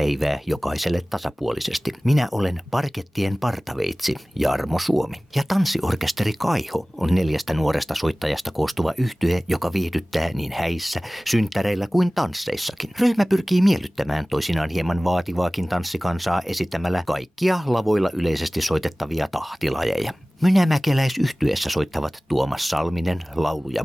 päivää jokaiselle tasapuolisesti. Minä olen parkettien partaveitsi Jarmo Suomi. Ja tanssiorkesteri Kaiho on neljästä nuoresta soittajasta koostuva yhtye, joka viihdyttää niin häissä, synttäreillä kuin tansseissakin. Ryhmä pyrkii miellyttämään toisinaan hieman vaativaakin tanssikansaa esittämällä kaikkia lavoilla yleisesti soitettavia tahtilajeja. Mynämäkeläisyhtyessä soittavat Tuomas Salminen, laulu ja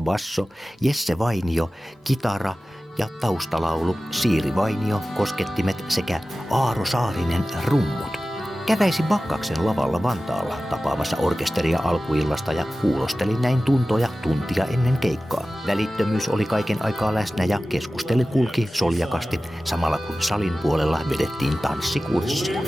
basso, Jesse Vainio, kitara ja taustalaulu Siiri Vainio, koskettimet sekä Aaro Saarinen rummut. Käväisi Bakkaksen lavalla Vantaalla tapaamassa orkesteria alkuillasta ja kuulosteli näin tuntoja tuntia ennen keikkaa. Välittömyys oli kaiken aikaa läsnä ja keskusteli kulki soljakasti samalla kun salin puolella vedettiin tanssikurssia.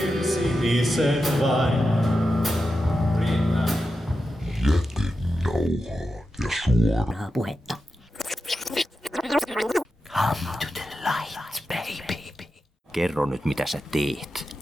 nauhaa ja suora. puhetta. Come to the light, baby. Kerro nyt, mitä sä teet.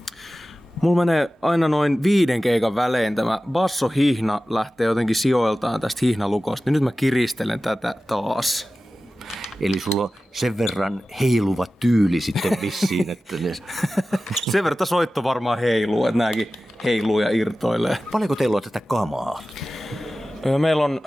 Mulla menee aina noin viiden keikan välein tämä basso-hihna lähtee jotenkin sijoiltaan tästä hihnalukosta. Niin nyt mä kiristelen tätä taas. Eli sulla on sen verran heiluva tyyli sitten vissiin, että ne... Sen verran soitto varmaan heiluu, että nääkin heiluu ja irtoilee. Paljonko teillä on tätä kamaa? Öö, Meillä on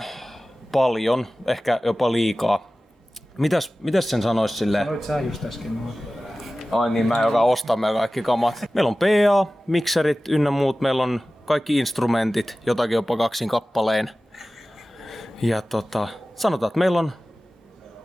paljon, ehkä jopa liikaa. Mitäs, mitäs sen sanois silleen? Sanoit sä just äsken noin. Ai niin, mä joka ostamme kaikki kamat. Meillä on PA, mikserit ynnä muut. Meillä on kaikki instrumentit, jotakin jopa kaksin kappaleen. Ja tota, sanotaan, että meillä on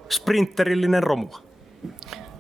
sprinterillinen romua.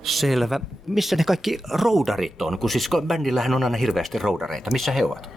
Selvä. Missä ne kaikki roudarit on? Kun siis bändillähän on aina hirveästi roudareita. Missä he ovat?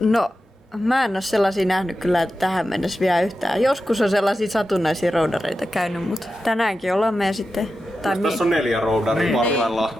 No, mä en ole sellaisia nähnyt kyllä tähän mennessä vielä yhtään. Joskus on sellaisia satunnaisia roudareita käynyt, mutta tänäänkin ollaan me sitten... Tai mi- Tässä on neljä roudaria parhaillaan.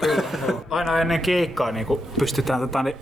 Aina ennen keikkaa niin kun pystytään tota, niin,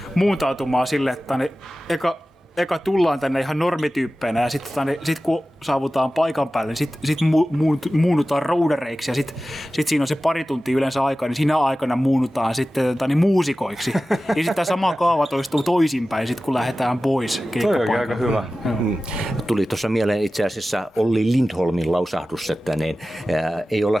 muuntautumaan sille, että niin, eka, eka tullaan tänne ihan normityyppeinä ja sitten tota, niin, sit kun saavutaan paikan päälle, niin sitten sit mu, mu, muunnutaan roudareiksi ja sitten sit siinä on se pari tuntia yleensä aikaa, niin siinä aikana muunnutaan sitten tota, niin, muusikoiksi. ja sitten tämä sama kaava toistuu toisinpäin, sit kun lähdetään pois Toi keikkapaikalta. aika hyvä. Mm. Tuli tuossa mieleen itse asiassa Olli Lindholmin lausahdus, että niin, ää, ei olla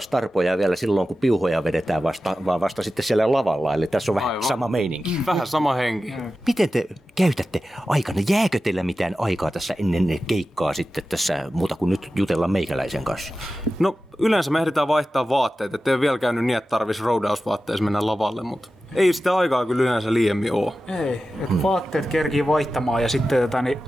starpoja vielä silloin, kun piuhoja vedetään vasta, vaan vasta sitten siellä lavalla. Eli tässä on vähän Aivan. sama meininki. Vähän sama henki. Miten te käytätte aikana? Jääkö teillä mitään aikaa tässä ennen keikkaa sitten tässä muuta kuin nyt jutella meikäläisen kanssa? No yleensä me ehditään vaihtaa vaatteet, ettei ole vielä käynyt niin, että tarvisi roudausvaatteessa mennä lavalle, mutta ei sitä aikaa kyllä yleensä liiemmin oo. Ei, et vaatteet kerkii vaihtamaan ja sitten, tota, niin,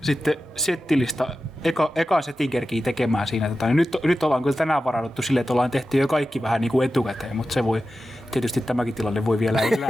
sitten settilista eka, eka setin kerkii tekemään siinä. Tota, niin nyt, nyt ollaan kyllä tänään varauduttu silleen, että ollaan tehty jo kaikki vähän niin kuin etukäteen, mutta se voi, tietysti tämäkin tilanne voi vielä elää.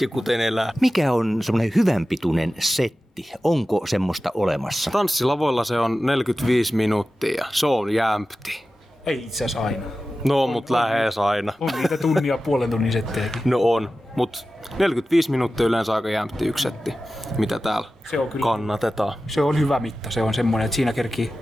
Ja kuten elää. Mikä on semmoinen hyvänpituinen setti? Onko semmoista olemassa? Tanssilavoilla se on 45 minuuttia. Se on jämpti. Ei itse asiassa aina. No, mut lähes aina. On niitä tunnia puolen tunnin settejäkin. No on, mut 45 minuuttia yleensä aika jämpti yksi setti, mitä täällä Se on kyllä- kannatetaan. Se on hyvä mitta, se on semmoinen, että siinä kerkii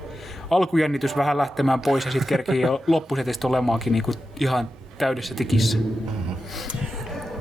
alkujännitys vähän lähtemään pois ja sitten kerkii jo loppusetistä olemaankin niin kuin ihan täydessä tikissä.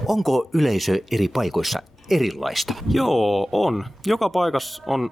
Onko yleisö eri paikoissa erilaista? Joo, on. Joka paikassa on...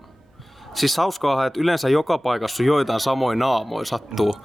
Siis hauskaa, että yleensä joka paikassa on joitain samoja naamoja sattuu.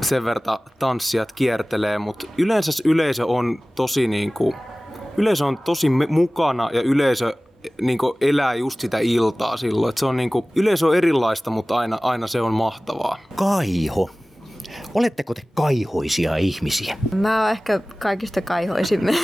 Sen verran tanssijat kiertelee, mutta yleensä yleisö on tosi niinku... Yleisö on tosi mukana ja yleisö niinku elää just sitä iltaa silloin. Et se on niinku, yleisö on erilaista, mutta aina, aina se on mahtavaa. Kaiho. Oletteko te kaihoisia ihmisiä? Mä oon ehkä kaikista kaihoisin me,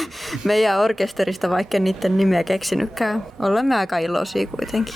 meidän orkesterista, vaikka en niiden nimeä keksinytkään. Olemme aika iloisia kuitenkin.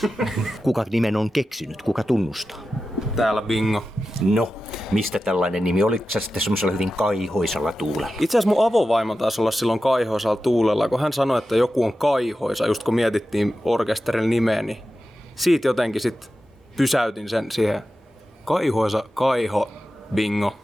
Kuka nimen on keksinyt? Kuka tunnustaa? Täällä bingo. No, mistä tällainen nimi? Oliko sä sitten semmoisella hyvin kaihoisella tuulella? Itse asiassa mun avovaimo taisi olla silloin kaihoisalla tuulella, kun hän sanoi, että joku on kaihoisa, just kun mietittiin orkesterin nimeä, niin siitä jotenkin sit pysäytin sen siihen kaihoisa, kaiho, bingo.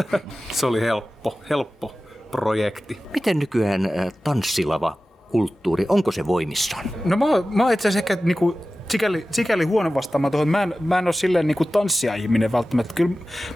Se oli helppo, helppo projekti. Miten nykyään äh, tanssilava kulttuuri, onko se voimissaan? No mä, oon- mä oon itse asiassa ehkä niinku, sikäli, sikäli huono vastaamaan tuohon. Mä en, mä en ole silleen niinku tanssia ihminen välttämättä. Kyllä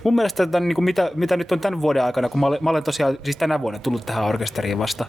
mun mielestä tämän, niinku, mitä, mitä nyt on tämän vuoden aikana, kun mä olen, mä olen tosiaan siis tänä vuonna tullut tähän orkesteriin vasta,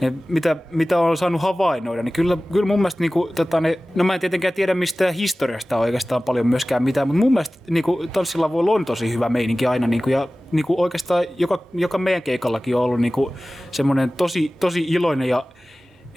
niin mitä, mitä on saanut havainnoida, niin kyllä, kyllä mun mielestä, niin kuin, tota, niin, no mä en tietenkään tiedä mistä historiasta oikeastaan paljon myöskään mitään, mutta mun mielestä niin kuin, tanssilla voi on tosi hyvä meininki aina, niin kuin, ja niin kuin oikeastaan joka, joka meidän keikallakin on ollut niin kuin, semmoinen tosi, tosi iloinen ja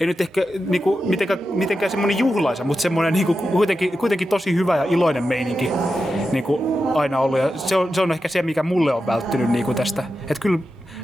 ei nyt ehkä niinku, mitenkään, mitenkään semmoinen juhlaisa, mutta semmoinen niinku, kuitenkin, kuitenkin tosi hyvä ja iloinen meininki niinku, aina ollut. Ja se, on, se on ehkä se, mikä mulle on välttynyt niinku, tästä. Että kyllä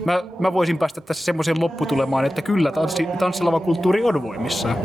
mä, mä voisin päästä tässä semmoiseen lopputulemaan, että kyllä tanssi, tanssilava kulttuuri on voimissaan.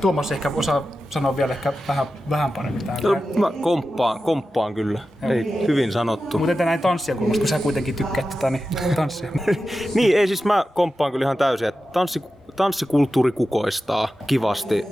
Tuomas ehkä osaa sanoa vielä ehkä vähän, vähän paremmin tähän. No, mä komppaan, komppaan kyllä. Ei, hyvin sanottu. Mutta näin tanssia kulmasta, kun sä kuitenkin tykkäät tätä, niin tanssia. niin, ei siis mä komppaan kyllä ihan täysin, että tanssi, tanssikulttuuri kukoistaa kivasti.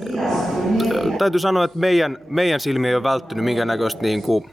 Täytyy sanoa, että meidän, meidän silmiä ei ole välttynyt minkäännäköistä niin kuin,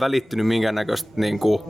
välittynyt minkäännäköistä niin kuin,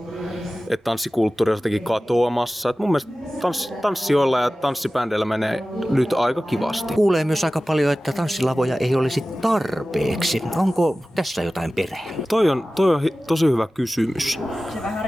että tanssikulttuuri on jotenkin katoamassa. Et mun mielestä tanssi, tanssioilla ja tanssibändeillä menee nyt aika kivasti. Kuulee myös aika paljon, että tanssilavoja ei olisi tarpeeksi. Onko tässä jotain perää? Toi on, toi on tosi hyvä kysymys.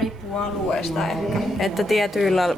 Riippuu alueesta ehkä. Että tietyillä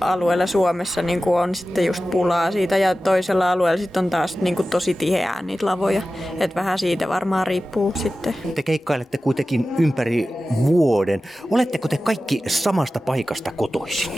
alueella Suomessa niin kuin on sitten just pulaa siitä ja toisella alueella sitten on taas niin kuin tosi tiheää niitä lavoja. Että vähän siitä varmaan riippuu sitten. Te keikkailette kuitenkin ympäri vuoden. Oletteko te kaikki samasta paikasta kotoisin?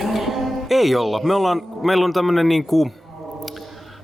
Ei olla. Me ollaan, meillä on tämmöinen niin kuin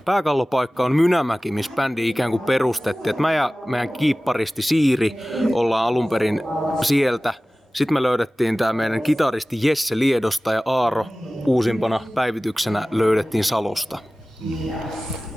pääkallopaikka on Mynämäki, missä bändi ikään kuin perustettiin. Et mä ja meidän kiipparisti Siiri ollaan alun perin sieltä – sitten me löydettiin tämä meidän kitaristi Jesse Liedosta ja Aaro uusimpana päivityksenä löydettiin Salosta.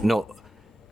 No,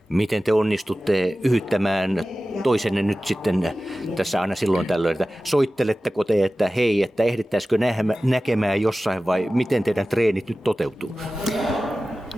miten te onnistutte yhyttämään toisenne nyt sitten tässä aina silloin tällöin, että soitteletteko te, että hei, että ehdittäisikö näkemään jossain vai miten teidän treenit nyt toteutuu?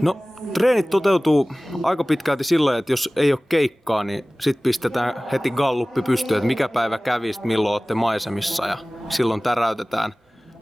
No treenit toteutuu aika pitkälti sillä että jos ei ole keikkaa, niin sit pistetään heti galluppi pystyyn, että mikä päivä kävi, milloin olette maisemissa ja silloin täräytetään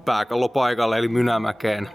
pääkallopaikalle eli Mynämäkeen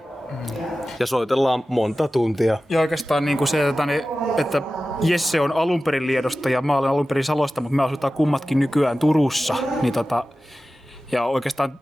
ja soitellaan monta tuntia. Ja oikeastaan niin kuin se, että, että Jesse on alun perin Liedosta ja mä olen alun perin Salosta, mutta me asutaan kummatkin nykyään Turussa, niin tota, ja oikeastaan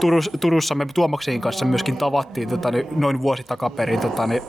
Turus, Turussa me Tuomaksen kanssa myöskin tavattiin tota, niin noin vuosi takaperin tota, niin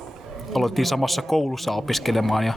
aloittiin samassa koulussa opiskelemaan ja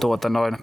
tuota noin.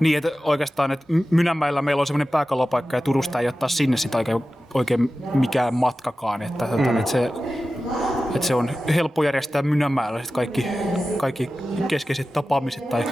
Niin, että oikeastaan, että Mynämäellä meillä on semmoinen pääkallopaikka ja Turusta ei ottaa sinne sitä oikein, oikein mikään matkakaan, että, tuota, mm. että se että se on helppo järjestää Mynämäellä kaikki, kaikki keskeiset tapaamiset tai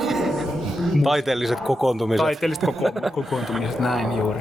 Taiteelliset kokoontumiset. Taiteelliset koko- kokoontumiset, näin juuri.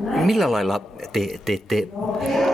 Millä lailla te teette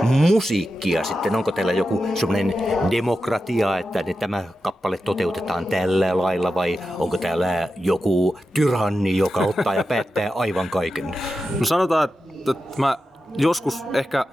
musiikkia sitten? Onko teillä joku semmoinen demokratia, että ne, tämä kappale toteutetaan tällä lailla vai onko täällä joku tyranni, joka ottaa ja päättää aivan kaiken? No sanotaan, että mä joskus ehkä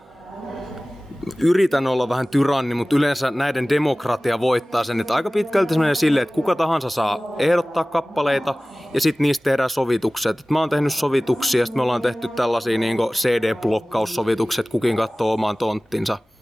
yritän olla vähän tyranni, mutta yleensä näiden demokratia voittaa sen, että aika pitkälti se menee silleen, että kuka tahansa saa ehdottaa kappaleita ja sitten niistä tehdään sovitukset. Et mä oon tehnyt sovituksia ja sitten me ollaan tehty tällaisia niin CD-blokkausssovitukset, kukin katsoo oman tonttinsa –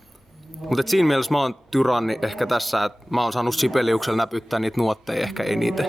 mutta siinä mielessä mä oon tyranni ehkä tässä, että mä oon saanut Sipeliuksella näpyttää niitä nuotteja ehkä eniten.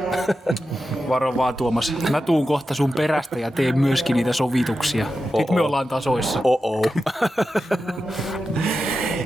Varo vaan Tuomas. Mä tuun kohta sun perästä ja teen myöskin niitä sovituksia. Oh-oh. Sitten me ollaan tasoissa. Oh-oh.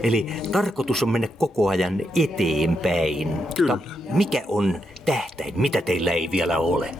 Eli tarkoitus on mennä koko ajan eteenpäin. Kyllä. mikä on tähtäin? Mitä teillä ei vielä ole?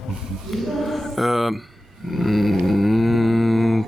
Öö, mm,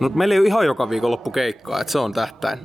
No meillä ei ole ihan joka viikonloppu keikkaa, että se on tähtäin.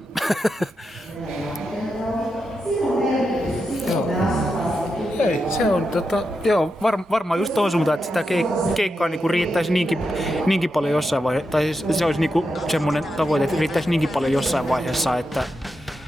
Ei, se on tota, joo, var, varmaan just tuohon suuntaan, että sitä keik- keikkaa niinku riittäisi niinkin, niinkin paljon jossain vaiheessa, tai siis se olisi niinku semmoinen tavoite, että riittäisi niinkin paljon jossain vaiheessa, että,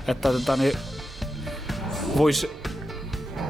että tota, niin voisi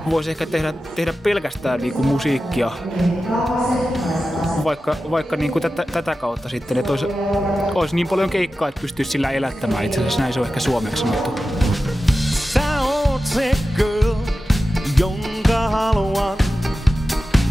voisi ehkä tehdä, tehdä pelkästään niinku musiikkia, vaikka, vaikka niinku tätä, tätä kautta sitten, että olisi, olisi niin paljon keikkaa, että pystyisi sillä elättämään itse asiassa, näin se on ehkä suomeksi sanottu. Sä oot se girl, jonka haluan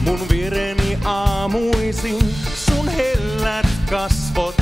mun viereni aamuisin. Sun hellät kasvot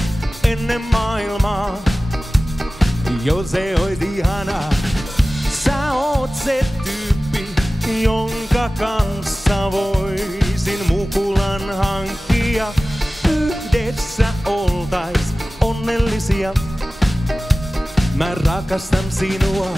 ennen maailmaa, jo se ois ihanaa. Sä oot se tyy jonka kanssa voisin mukulan hankkia. Yhdessä oltais onnellisia. Mä rakastan sinua.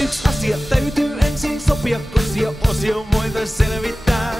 Yksi asia täytyy ensin sopia, kosia osio voitais selvittää.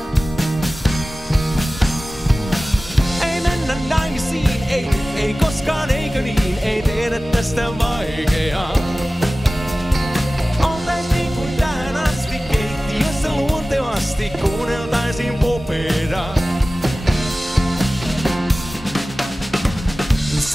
Ei mennä naimisiin, ei ei koskaan, eikö niin, ei tehdä tästä vaikeaa.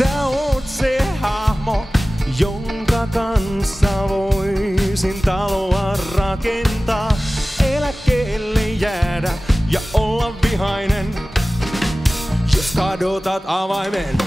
Sä oot se hahmo, jonka kanssa voisin taloa rakentaa. Eläkkeelle jäädä ja olla vihainen, jos kadotat avaimen.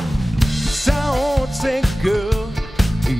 Sä oot se girl,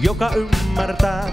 joka ymmärtää,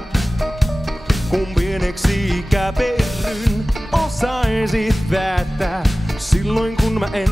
kun pieneksi käperryn osaisit päättää silloin kun mä en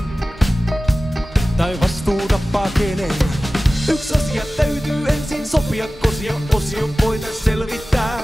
tai vastuuta pakenen. Yksi asia täytyy ensin sopia, kosia osio voitais selvittää.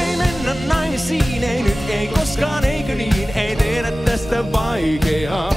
Ei mennä naisiin, ei nyt, ei koskaan, eikö niin, ei tehdä tästä vaikeaa.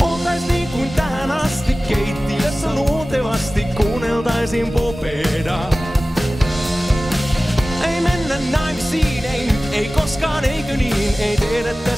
Oltais niin kuin tähän asti keittiössä luontevasti kuunneltaisiin popedaa. Ei mennä naimisiin, ei nyt, ei koskaan, eikö niin, ei tehdä tästä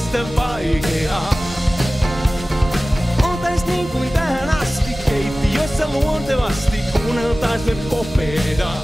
luontevasti kuunneltais me popedaa.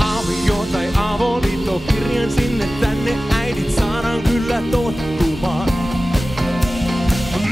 Avio tai avoliitto kirjan sinne tänne äidit saadaan kyllä tottumaan.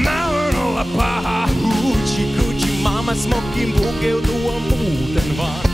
Mä voin olla paha, hoochie coochie, mama smokin pukeutua muuten vaan.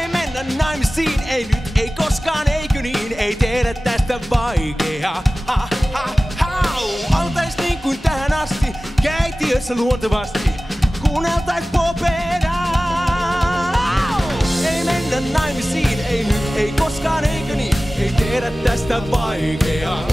Ei mennä naimisiin, ei nyt, ei koskaan, eikö niin, ei tehdä tästä vaikeaa. Keittiössä luontevasti, kuunneltais popedaa. Ei mennä naimisiin, ei nyt, ei koskaan, eikö niin, ei tehdä tästä vaikeaa.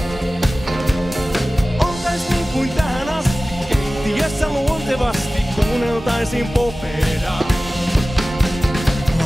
Oltais niin kuin tähän asti, keittiössä luontevasti, kuunneltaisiin popedaa.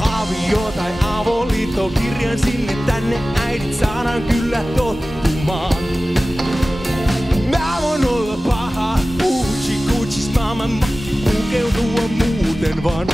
Avio tai avoliitto kirjan sinne tänne äidit saadaan kyllä tottumaan. Mä voin olla paha, uchi mama, pukeutua muuten vaan.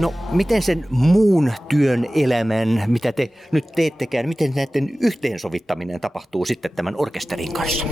No, miten sen muun työn elämän, mitä te nyt teettekään, miten näiden yhteensovittaminen tapahtuu sitten tämän orkesterin kanssa?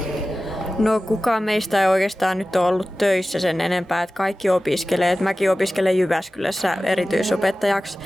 No kukaan meistä ei oikeastaan nyt ole ollut töissä sen enempää, että kaikki opiskelee. Et mäkin opiskelen Jyväskylässä erityisopettajaksi,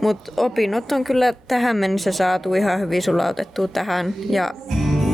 mutta opinnot on kyllä tähän mennessä saatu ihan hyvin sulautettua tähän. Ja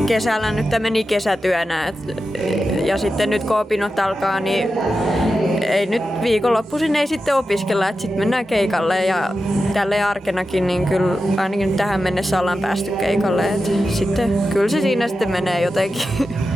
kesällä nyt meni kesätyönä et, ja sitten nyt kun opinnot alkaa, niin ei nyt viikonloppuisin ei sitten opiskella, että sitten mennään keikalle ja tälle arkenakin, niin kyllä ainakin tähän mennessä ollaan päästy keikalle. Et sitten kyllä se siinä sitten menee jotenkin.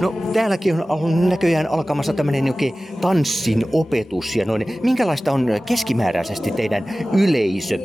No täälläkin on ollut näköjään alkamassa tämmöinen jokin tanssin opetus ja noin. Minkälaista on keskimääräisesti teidän yleisö?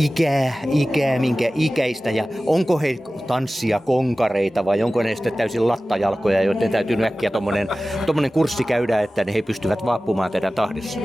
Ikää, ikää, minkä ikäistä ja onko he tanssia konkareita vai onko ne sitten täysin lattajalkoja, joten täytyy äkkiä tommonen, tommonen kurssi käydä, että he pystyvät vaappumaan teidän tahdissa?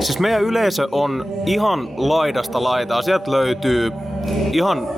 Siis meidän yleisö on ihan laidasta laitaa. Sieltä löytyy ihan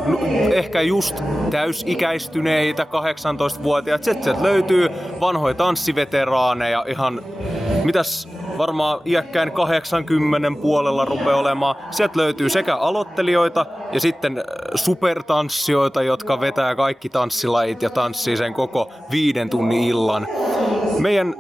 ehkä just täysikäistyneitä 18-vuotiaita. Sitten sieltä löytyy vanhoja tanssiveteraaneja, ihan mitäs varmaan iäkkäin 80 puolella rupeaa olemaan. Sieltä löytyy sekä aloittelijoita ja sitten äh, supertanssijoita, jotka vetää kaikki tanssilajit ja tanssii sen koko viiden tunnin illan. Meidän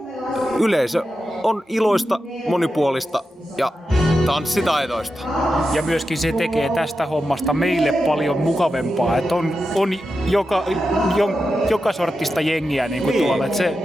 yleisö on iloista, monipuolista ja tanssitaitoista. Ja myöskin se tekee tästä hommasta meille paljon mukavempaa, että on, on joka, jo, joka sortista jengiä niin kuin tuolla. Että se,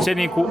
se, niin kuin,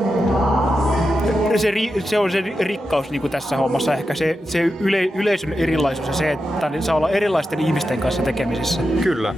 se, ri- se on se rikkaus niin kuin tässä hommassa, ehkä se, se yle, yleisön erilaisuus ja se, että saa olla erilaisten ihmisten kanssa tekemisissä. Kyllä.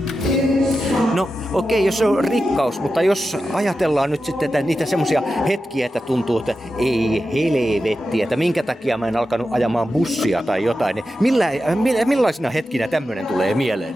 No okei, okay, jos se on rikkaus, mutta jos ajatellaan nyt sitten että niitä semmoisia hetkiä, että tuntuu, että ei helvetti, että minkä takia mä en alkanut ajamaan bussia tai jotain, niin millä, millä, millaisina hetkinä tämmöinen tulee mieleen?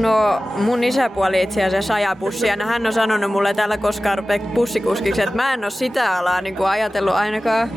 No mun isäpuoli itse asiassa ajaa bussia. No, hän on sanonut mulle täällä koskaan rupea bussikuskiksi, että mä en ole sitä alaa niin kuin ajatellut ainakaan.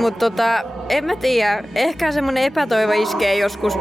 Mutta tota, en mä tiedä. Ehkä semmonen epätoivo iskee joskus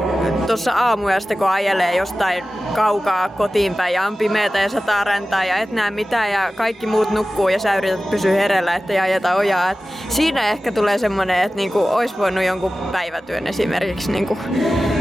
tuossa aamuyöstä, kun ajelee jostain kaukaa kotiin päin ja on pimeätä ja sataa räntaa ja et näe mitään ja kaikki muut nukkuu ja sä yrität pysyä hereillä, ettei ajeta ojaa. Et siinä ehkä tulee semmonen, että niinku ois voinut jonkun päivätyön esimerkiksi niinku,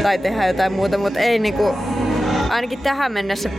tai tehdä jotain muuta, mutta ei niinku, ainakin tähän mennessä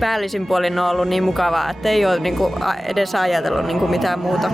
päällisin puolin on ollut niin mukavaa, että ei ole niinku edes ajatellut niinku mitään muuta.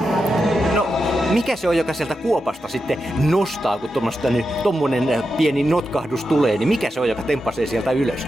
Mikä se on, joka sieltä kuopasta sitten nostaa, kun tuommoista niin, tommonen pieni notkahdus tulee, niin mikä se on, joka tempasee sieltä ylös?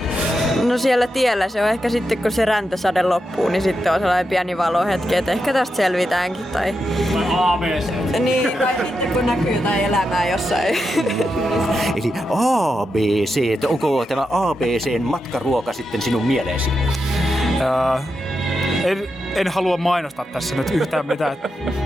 No siellä tiellä se on ehkä sitten, kun se räntäsade loppuu, niin sitten on sellainen pieni valohetki, että ehkä tästä selvitäänkin. Tai, Tai ABC. niin, tai sitten kun näkyy jotain elämää jossain. Eli ABC, että onko tämä ABCn matkaruoka sitten sinun mieleesi? Ää, en, en halua mainostaa tässä nyt yhtään mitään.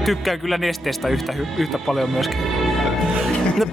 Tykkään kyllä nesteestä yhtä, yhtä paljon myöskin. No,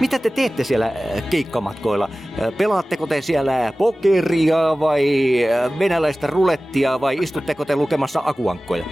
mitä te teette siellä äh, keikkamatkoilla? Äh, Pelaatteko te siellä pokeria vai äh, venäläistä rulettia vai istutteko te lukemassa akuankkoja?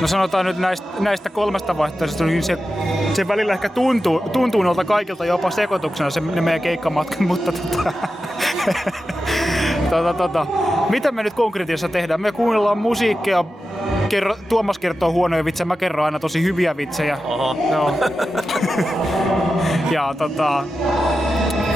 No sanotaan nyt näistä, näistä kolmesta vaihtoehdosta, niin se, se välillä ehkä tuntuu, tuntuu noilta kaikilta jopa sekoituksena se ne meidän keikkamatkan, mutta tota, tota, tota, mitä me nyt konkretiassa tehdään? Me kuunnellaan musiikkia, kerro, Tuomas kertoo huonoja vitsejä, mä kerron aina tosi hyviä vitsejä. Aha. Joo. ja tota,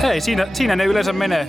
hei, siinä, siinä ne yleensä menee.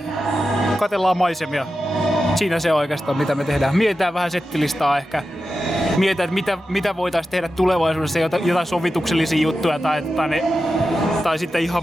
Katellaan maisemia. Siinä se oikeastaan, mitä me tehdään. Mietitään vähän settilistaa ehkä. Mietitään, että mitä, mitä voitaisiin tehdä tulevaisuudessa, jotain, jotain sovituksellisia juttuja tai, tai, ne, tai sitten ihan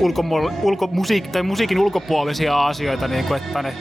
ulkomuol, ulko, musiik, tai musiikin ulkopuolisia asioita, niin kuin, että ne,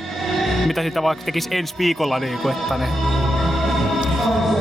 mitä sitä vaikka tekisi ensi viikolla, niin kuin, että ne,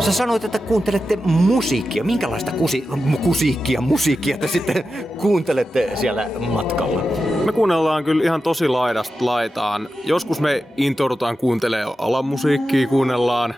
Sä sanoit, että kuuntelette musiikkia. Minkälaista kusi, kusiikkia, musiikkia te sitten kuuntelette siellä matkalla? Me kuunnellaan kyllä ihan tosi laidasta laitaan. Joskus me intoudutaan kuuntelemaan alamusiikkia, kuunnellaan.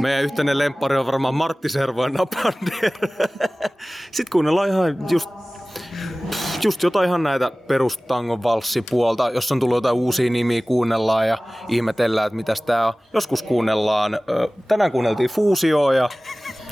Meidän yhteinen lemppari on varmaan Martti Servo ja Napander. Sitten kuunnellaan ihan just, just jotain ihan näitä perustangon valssipuolta. Jos on tullut jotain uusia nimiä, kuunnellaan ja ihmetellään, että mitäs tää on. Joskus kuunnellaan, tänään kuunneltiin Fuusioa ja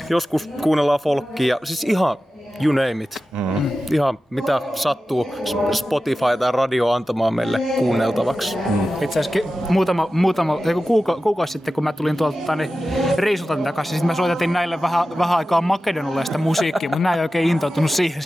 joskus kuunnellaan folkkia. Siis ihan you name it. Mm. Ihan mitä sattuu Spotify tai radio antamaan meille kuunneltavaksi. Mm. Itse asiassa muutama, muutama kuuka, kuukausi sitten, kun mä tulin tuolta niin reisulta takaisin, sitten mä soitettiin näille vähän, vähän aikaa makedonilaista musiikkia, mutta nämä ei oikein intoutunut siihen.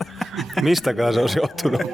Mistäkään se olisi johtunut?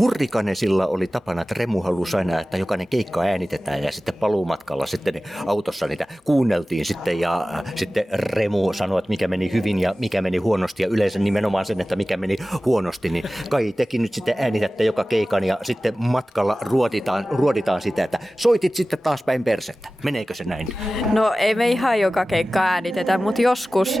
Hurrikanesilla oli tapana, että Remu halusi aina, että jokainen keikka äänitetään ja sitten paluumatkalla sitten autossa niitä kuunneltiin sitten ja äh, sitten Remu sanoi, että mikä meni hyvin ja mikä meni huonosti ja yleensä nimenomaan sen, että mikä meni huonosti, niin kai tekin nyt sitten äänitätte joka keikan ja sitten matkalla ruoditaan, ruoditaan sitä, että soitit sitten taas päin persettä. Meneekö se näin? No ei me ihan joka keikka äänitetä, mutta joskus.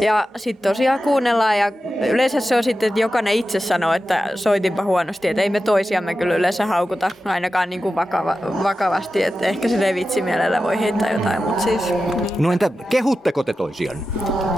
Ja sitten tosiaan kuunnellaan ja yleensä se on sitten, että jokainen itse sanoo, että soitinpa huonosti. Että ei me toisiamme kyllä yleensä haukuta ainakaan niin kuin vakava, vakavasti. Että ehkä se vitsimielellä voi heittää jotain, mutta siis... No entä kehutteko te toisiaan?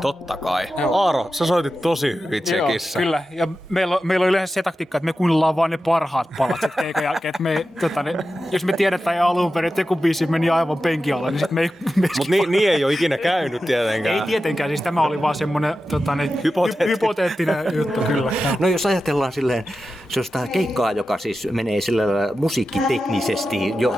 Totta kai. Aaro, sä soitit tosi hyvin tsekissä. kyllä. Ja meillä, on- meillä on yleensä se taktiikka, että me kuunnellaan vaan ne parhaat palat sit keikan jälkeen. Että me, tota, ne, jos me tiedetään jo alun perin, että joku biisi meni aivan penkin alle, niin sit me ei, me Mutta niin, niin ei ole ikinä käynyt tietenkään. Ei tietenkään, siis tämä oli vaan semmoinen tota, niin, Hypoteetti. hy- hypoteettinen juttu, kyllä. No jos ajatellaan silleen sellaista keikkaa, joka siis menee sillä musiikkiteknisesti jo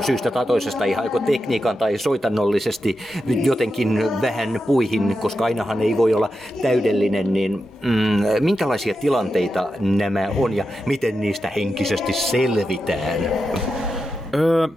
syystä tai toisesta ihan joko tekniikan tai soitannollisesti jotenkin vähän puihin, koska ainahan ei voi olla täydellinen, niin mm, minkälaisia tilanteita nämä on ja miten niistä henkisesti selvitään? Öö,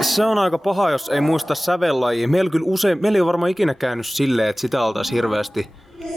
se on aika paha, jos ei muista sävellajia. Meillä, kyllä usein, meillä ei ole varmaan ikinä käynyt silleen, että sitä oltaisiin hirveästi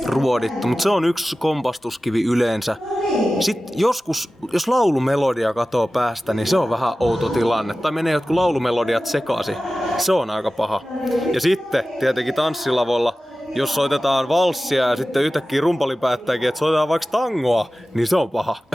ruodittu, mutta se on yksi kompastuskivi yleensä. Sitten joskus, jos laulumelodia katoo päästä, niin se on vähän outo tilanne. Tai menee jotkut laulumelodiat sekaisin. Se on aika paha. Ja sitten tietenkin tanssilavoilla, jos soitetaan valssia ja sitten yhtäkkiä rumpali päättääkin, että soitetaan vaikka tangoa, niin se on paha.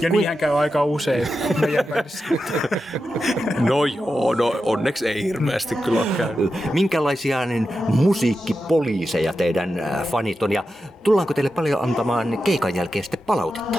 Ja niinhän käy aika usein meidän no joo, no onneksi ei hirveästi kyllä käynyt. Minkälaisia niin, musiikkipoliiseja teidän äh, fanit on ja tullaanko teille paljon antamaan keikan jälkeen sitten palautetta?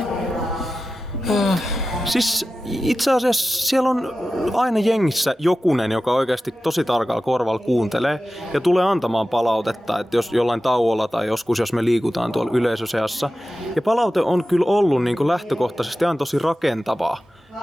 Siis itse asiassa siellä on aina jengissä jokunen, joka oikeasti tosi tarkalla korvalla kuuntelee ja tulee antamaan palautetta, että jos jollain tauolla tai joskus, jos me liikutaan tuolla yleisöseassa. Ja palaute on kyllä ollut niin kuin lähtökohtaisesti aina tosi rakentavaa.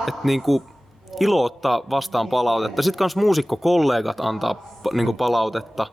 Että niin kuin ilo ottaa vastaan palautetta. Sitten kans muusikkokollegat antaa niin kuin palautetta.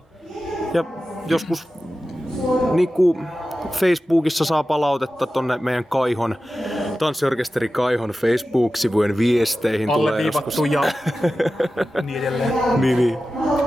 Ja joskus niin kuin Facebookissa saa palautetta tonne meidän Kaihon, tanssiorkesteri Kaihon Facebook-sivujen viesteihin. tulee joskus. Ja niin edelleen. Niin, niin.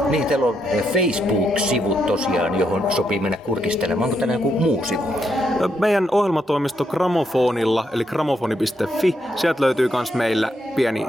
Niin, teillä on eh, Facebook-sivut tosiaan, johon sopii mennä kurkistelemaan. Onko täällä joku muu sivu? Meidän ohjelmatoimisto Gramofonilla, eli gramofoni.fi, sieltä löytyy myös meillä pieni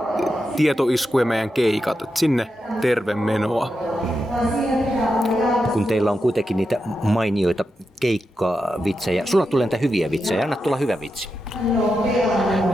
tietoisku ja meidän keikat. Et sinne terve menoa. Kun teillä on kuitenkin niitä mainioita keikkavitsejä. Sulla tulee niitä hyviä vitsejä. Anna tulla hyvä vitsi.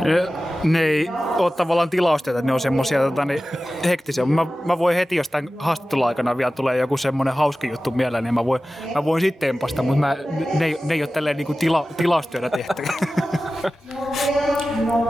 Ne, ne ei ole tavallaan tilaustyötä, että ne on semmosia tota, niin, hektisiä. Mä, mä voin heti, jos tämän haastattelun aikana vielä tulee joku semmoinen hauska juttu mieleen, niin mä voin, mä voin sitten tempasta, mutta mä, ne, ei- ne ei ole tälleen niin tila, tilaustyötä tehty.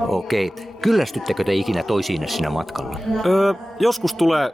Okei. Kyllästyttekö te ikinä toisiinne siinä matkalla? Öö, joskus tulee,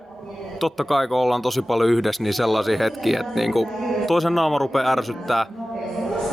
totta kai kun ollaan tosi paljon yhdessä, niin sellaisia hetkiä, että niinku toisen naama rupeaa ärsyttää.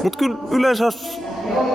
Mutta kyllä yleensä jos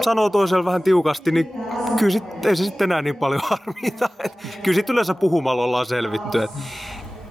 sanoo toiselle vähän tiukasti, niin kyllä sit, ei se sitten enää niin paljon harmita. Et kyllä sit yleensä puhumalla ollaan selvitty. Et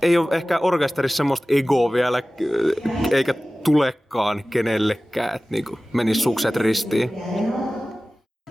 ei ole ehkä orkesterissa semmoista egoa vielä, eikä tulekaan kenellekään, että niinku menisi sukset ristiin.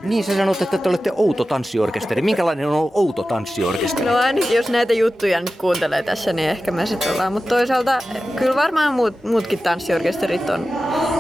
Niin, sä sanot, että te olette outo tanssiorkesteri. Minkälainen on outo tanssiorkesteri? No ainakin jos näitä juttuja nyt kuuntelee tässä, niin ehkä me sitten ollaan. Mutta toisaalta kyllä varmaan muut, muutkin tanssiorkesterit on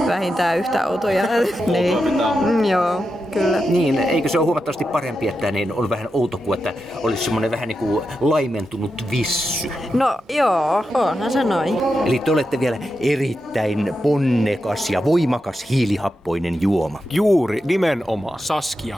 vähintään yhtä outoja. niin. Mm, joo, kyllä. Niin, eikö se ole huomattavasti parempi, että niin on vähän outo kuin, että olisi semmoinen vähän niin kuin laimentunut vissy. No joo, onhan se noin. Eli te olette vielä erittäin ponnekas ja voimakas hiilihappoinen juoma. Juuri, nimenomaan. Saskia.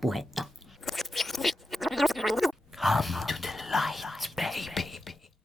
puhetta. Come to